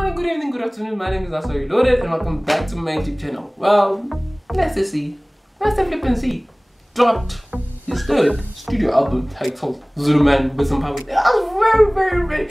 morning, good evening, good afternoon. My name is Master Reloaded and welcome back to my YouTube channel. Well, let's just see. Let's just flip and see. Dropped his third studio album titled Zulu Man with some power. That was very, very, very,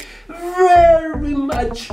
very much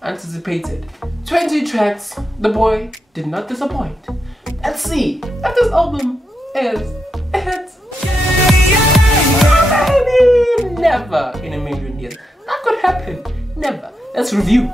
anticipated. 20 tracks, the boy did not disappoint. Let's see if this album is a hit. Maybe never in a million years. That could happen. Let's review.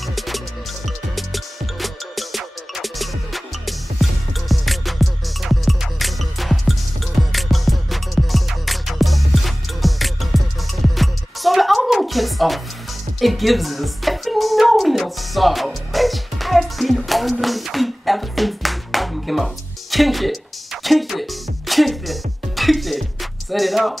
So the album kicks off. It gives us a phenomenal song, which has been on repeat ever since this album came out. King shit, king shit, king shit, king shit. Set it up.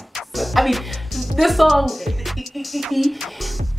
I mean, this song,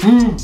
hmm,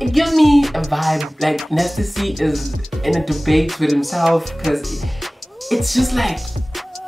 it gives me a vibe like Nasty C is in a debate with himself because it's just like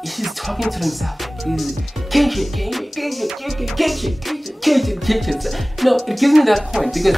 he's talking to himself. He's shit, king shit, king shit, king shit. No, it gives me that point because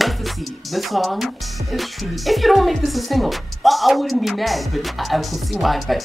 let's just. This song is truly. If you don't make this a single, I, I wouldn't be mad, but I, I could see why. But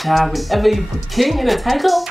child, whenever you put King in a title,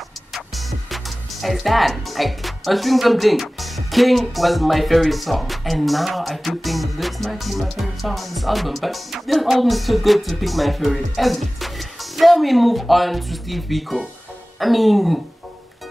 I stand. Like Strings of something. King was my favorite song, and now I do think this might be my favorite song on this album. But this album is too good to pick my favorite it. Then we move on to Steve Biko. I mean,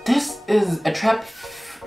this is a trap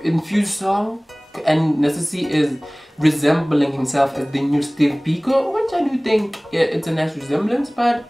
infused song and Nasty C is resembling himself as the new Steve Biko, which I do think it's a nice resemblance, but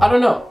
I don't know.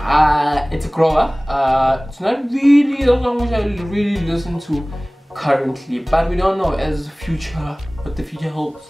Uh, it's a grower. Uh, it's not really a which I really listen to currently, but we don't know as future what the future holds.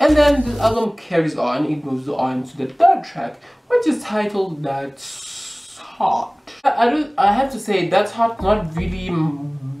And then this album carries on. It moves on to the third track, which is titled "That's Hot." I, I do. I have to say that's hot. Not really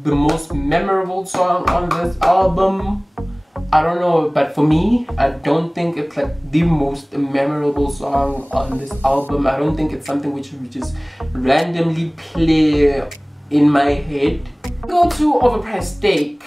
the most memorable song on this album. I don't know, but for me, I don't think it's like the most memorable song on this album. I don't think it's something which we just randomly play in my head. Go to Overpriced Steak.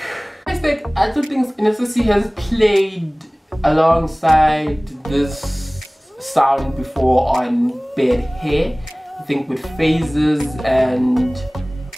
I don't think Nasty C has played alongside this sound before on Bad Hair. I think with Phases and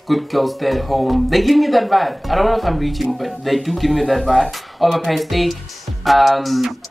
Good Girls Stay at Home. They give me that vibe. I don't know if I'm reaching, but they do give me that vibe. Overpriced Steak. Um,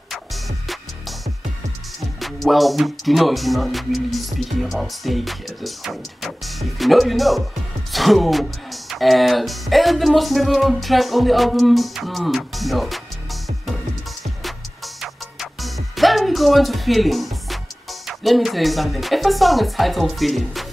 well, we do know you're not really speaking about steak at this point, but if you know, you know. So, uh, the most memorable track on the album? Mm, no. Then we go into feelings. Let me tell you something. If a song is titled Feelings,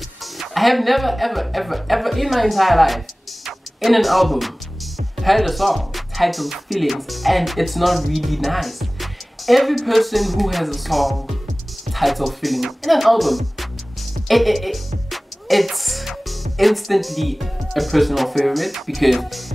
I have never, ever, ever, ever in my entire life, in an album, heard a song titled Feelings and it's not really nice. Every person who has a song titled Feelings in an album, it, it, it, it's instantly a personal favorite because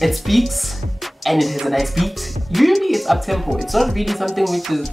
it speaks and it has a nice beat. Usually it's up tempo. It's not really something which is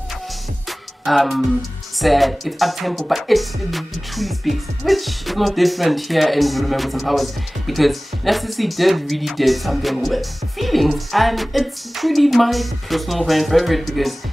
um sad, it's up tempo, but it, it, truly speaks, which is not different here in Remember Some Powers because Nasty C did really did something with feelings, and it's truly my personal fan favorite because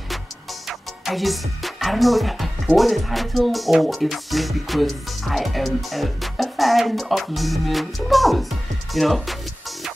I just I don't know if I adore the title or it's just because I am a, a fan of Remember Some Powers, you know.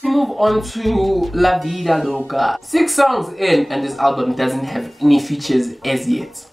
Move on to La Vida Loca. Six songs in and this album doesn't have any features as yet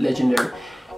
legendary.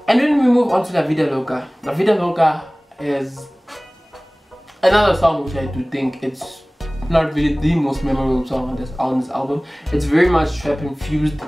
And then we move on to La Vida Loca. La Vida Loca is another song which I do think it's not really the most memorable song on this on this album. It's very much trap infused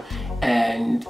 and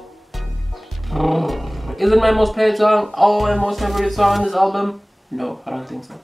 is it my most played song or my most favorite song on this album? No, I don't think so.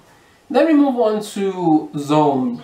Then we move on to Zone.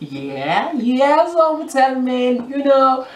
Yeah, yeah, Zone tell man, you know.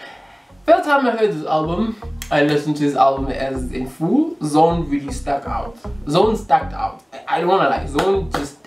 First time I heard this album, I listened to this album as in full, Zone really stuck out. Zone stuck out. I don't wanna lie, Zone just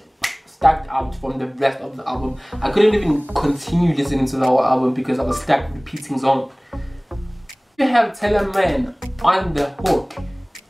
stuck out from the rest of the album. I couldn't even continue listening to the whole album because I was stuck repeating Zone. You have Tellaman on the hook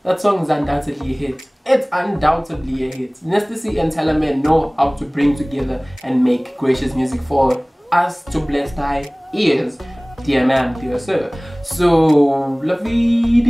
that song is undoubtedly a hit. It's undoubtedly a hit. C and Tellaman know how to bring together and make gracious music for us to bless thy ears dear man, dear sir. So, lovely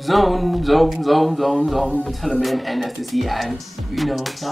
zone, zone, zone, zone, zone, Tellaman and Nasty C and you know, it's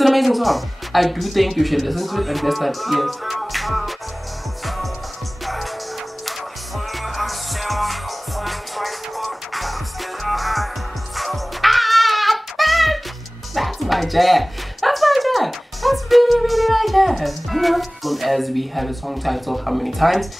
an amazing song. I do think you should listen to it and bless that ears. Ah, that's my jam. That. As we have a song title, how many times?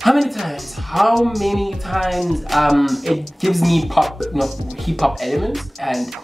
How many times? How many times um, it gives me pop, no, hip hop elements and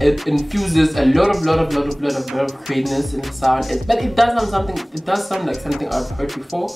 it infuses a lot of, lot of, lot of, lot of, lot of in the sound. It, but it does sound something. It does sound like something I've heard before.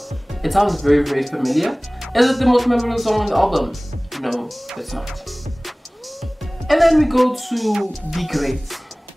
It sounds very, very familiar. Is it the most memorable song on the album? No, it's not. And then we go to Be Great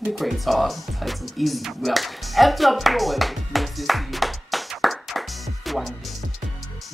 the great song titled Easy. Well, after Pro, let's see one thing.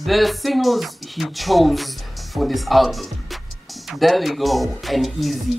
The singles he chose for this album, There They Go and Easy,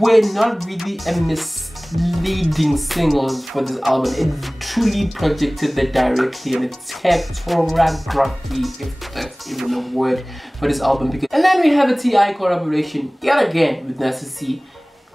were not really a misleading singles for this album. It truly projected the directly and it topography, if that's even a word, for this album. Because and then we have a TI collaboration yet again with Nasty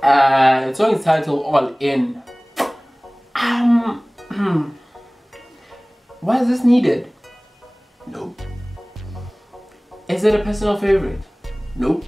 uh, the song is titled All In. Um, hmm. Why is this needed? Nope. Is it a personal favorite? Nope.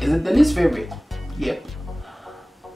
Is it the least favorite? Yep.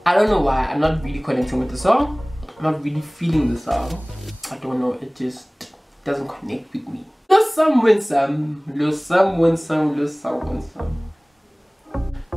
I don't know why. I'm not really connecting with the song. I'm not really feeling the song. I don't know. It just doesn't connect with me. Lose some, win some. Lose some, win some. Lose some, win some.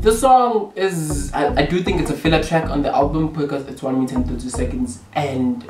The song is, I, I, do think it's a filler track on the album because it's 1 minute and 30 seconds and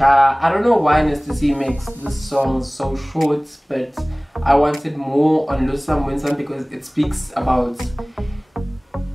uh, I don't know why Nasty makes this song so short but I wanted more on Lose Some Win Some because it speaks about,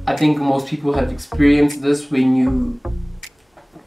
I think most people have experienced this when you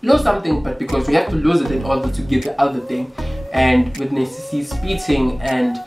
lose something but because you have to lose it in order to get the other thing. And with Nasty C speaking and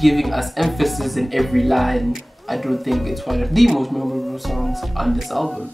giving us emphasis in every line I don't think it's one of the most memorable songs on this album.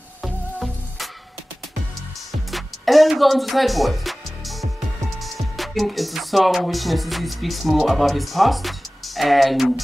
And then we go on to Side Boys. I think it's a song which necessarily speaks more about his past and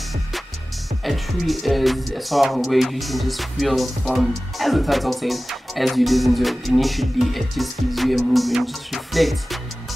it truly is a song where you can just feel from, as the title says, as you listen to it initially, it just gives you a mood and just reflects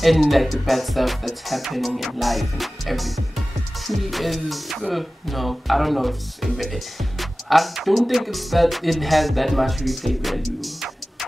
in like the bad stuff that's happening in life and everything is uh, no i don't know if it's i don't think it's that it has that much replay value.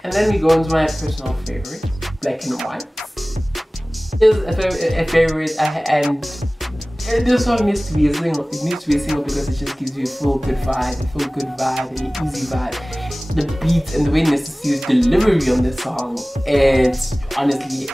And then we go into my personal favorite black and white. Is a, a favorite and this song needs to be a single it needs to be a single because it just gives you a full good vibe a full good vibe an easy vibe. The beat and the way C's delivery on this song it's honestly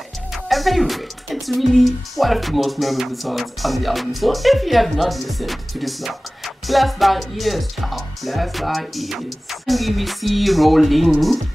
favorite it's really one of the most memorable songs on the album. So if you have not listened to this song, bless thy ears, child, bless thy ears. And we see Rowlene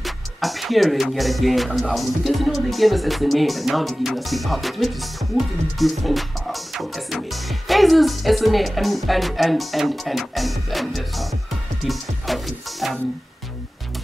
appearing yet again on the album because you know they gave us SMA but now they're giving us Deep Pockets which is totally different child from SMA. Phases, SMA and and and and and and, and this song, Deep Pockets. Um,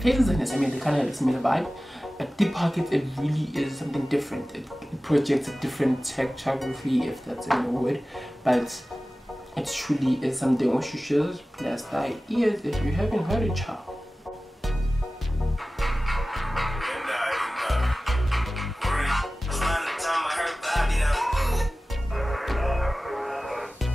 Phases and SMA they kind of similar vibe Deep Pockets it really is something different. It, it projects a different textography if that's a word, but it truly is something which you should bless thy ears if you haven't heard it, child.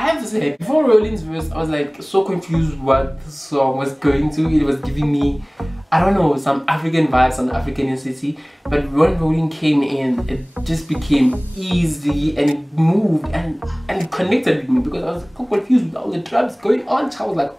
I have to say, before Rowlene's verse, I was like so confused what the song was going to. It was giving me I don't know, some African vibes, some Africanicity. But when Rowlene came in, it just became easy and it moved and, and it connected with me because I was so confused with all the drums going on. I was like,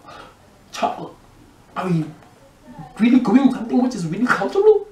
child, are we really going something which is really comfortable?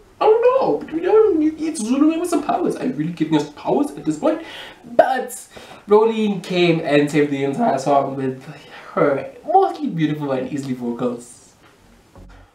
Know, but we don't, it's Zulu with some powers. Are you really giving us powers at this point? But Rowlene came and saved the entire song with her mostly beautiful and easily vocals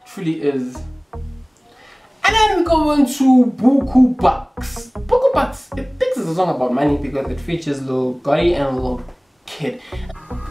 truly is. And then we go on to Bookoo Bucks. Bookoo Bucks, it thinks it's a song about money because it features Lil Gotit and Lil Keed.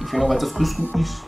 If you know what the school is.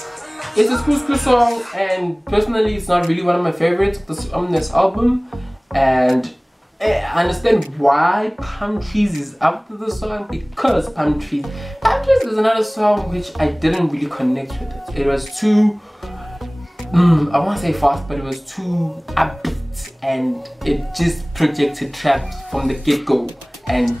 It's a school song and personally it's not really one of my favorites on this album and I understand why Palm Trees is after the song because Palm Trees Palm Trees is another song which I didn't really connect with it. It was too mm, I won't say fast but it was too upbeat and it just projected trap from the get-go and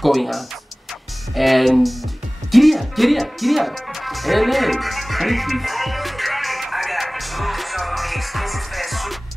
going out. And giddy up, giddy up, giddy up. LA, Palm Trees.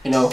You know,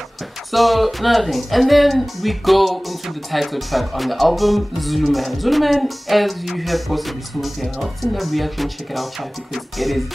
so another thing, and then we go into the title track on the album, Zulu Man. As you have possibly seen your else in the reaction, check it out, chat, because it is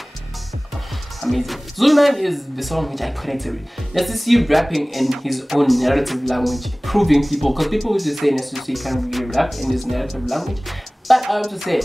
amazing. Zulu Man is the song which I connected with. Just see rapping in his own narrative language, proving people, because people used to say Nasty C can't really rap in his narrative language, but I have to say,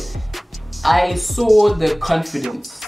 I saw the confidence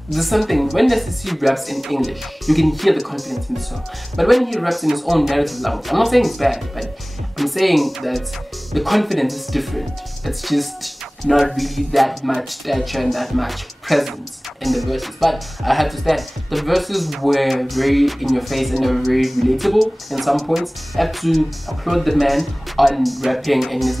there's something when Nasty C raps in English, you can hear the confidence in the song. But when he raps in his own narrative language, I'm not saying it's bad, but I'm saying that the confidence is different. It's just not really that much stature and that much presence in the verses. But I have to say, the verses were very in your face and they were very relatable in some points. I have to applaud the man on rapping in his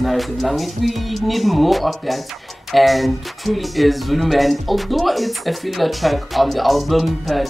narrative language. We need more of that and truly is Zulu Man. Although it's a filler track on the album, but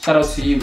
shout out to you.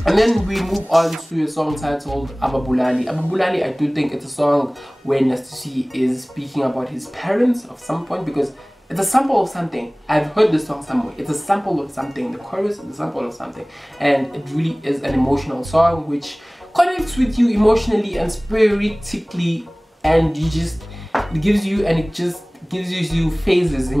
And then we move on to a song titled Ababulali. Ababulali, I do think it's a song where Nasty is speaking about his parents of some point because it's a sample of something. I've heard this song somewhere. It's a sample of something. The chorus is a sample of something. And it really is an emotional song which connects with you emotionally and spiritually and you just it gives you and it just gives you phases in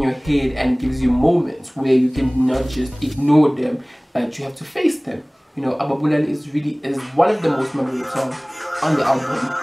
your head and gives you moments where you can not just ignore them but you have to face them you know Ababulali is really is one of the most memorable songs on the album.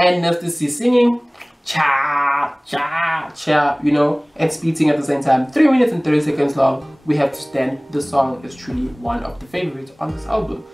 And Nasty C singing cha cha cha you know and speeding at the same time. 3 minutes and 30 seconds long. We have to stand. The song is truly one of the favorites on this album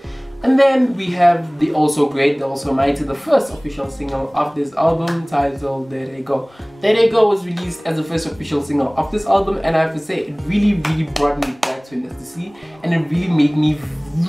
and then we have the also great, the also mighty, the first official single of this album titled There Go. There Go was released as the first official single of this album and I have to say it really really brought me back to ecstasy and it really made me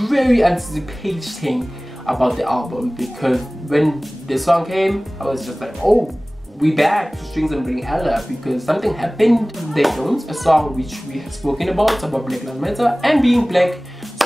very anticipating about the album because when the song came I was just like oh we back to Strings and Bling Hella because something happened they don't a song which we have spoken about about Black Lives Matter and being black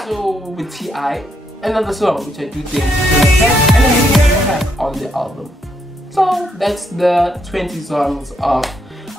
so with T.I another song which I do think and on the album. So that's the 20 songs of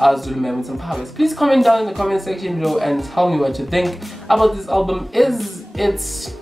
Man with some powers. Please comment down in the comment section below and tell me what you think about this album. Is it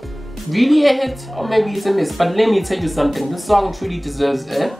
really a hit or maybe it's a miss? But let me tell you something, this song truly deserves it.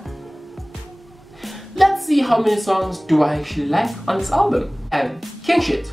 Let's see how many songs do I actually like on this album. And King Shit.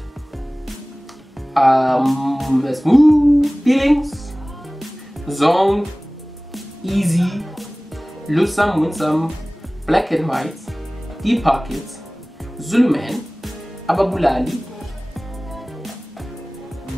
Um, Smooth Feelings Zone, Easy, Lose Some, Win Some, Black and White, Deep Pockets, Zulu Man, Ababulali,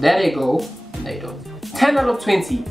There They Go, they don't. 10 out of 20.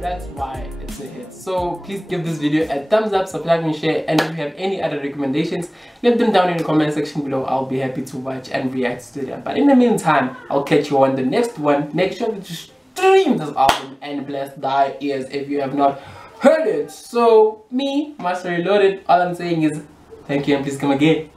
That's why it's a hit. So please give this video a thumbs up, subscribe and share. And if you have any other recommendations, leave them down in the comment section below. I'll be happy to watch and react to them. But in the meantime, I'll catch you on the next one. Make sure to stream this album and bless thy ears if you have not heard it. So me, Master Reloaded, all I'm saying is thank you and please come again.